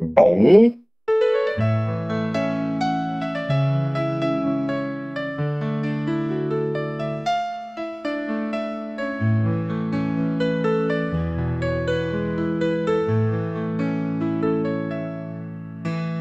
Bell?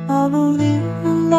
I'm a little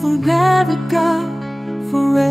for every gone, forever.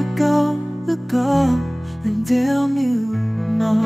ago, and tell you know.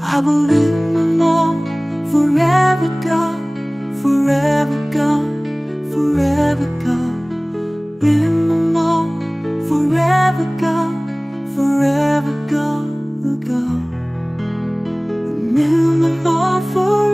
I will live more forever gone, forever gone, forever gone. Live alone forever gone, forever gone, ago. Live alone forever.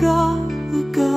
ago, ago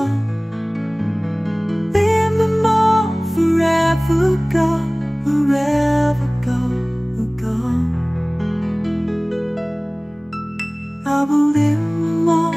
Leave the more forever ago, forever gone, ago I will live more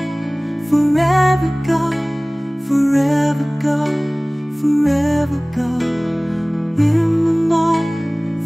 forever gone, forever gone, forever gone. Leave me more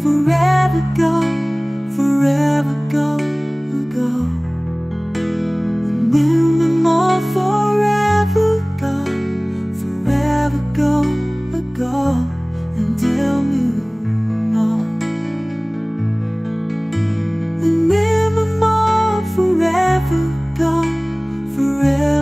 forever gone, forever gone, ago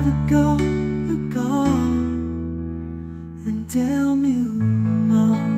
never go, And tell me more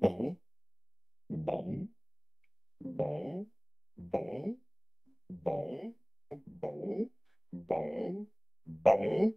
bom, bom, bom. bóng bóng bóng bóng bóng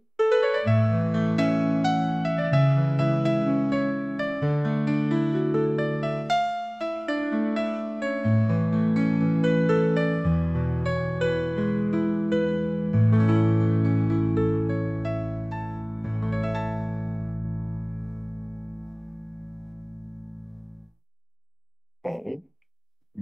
bóng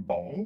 bóng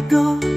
go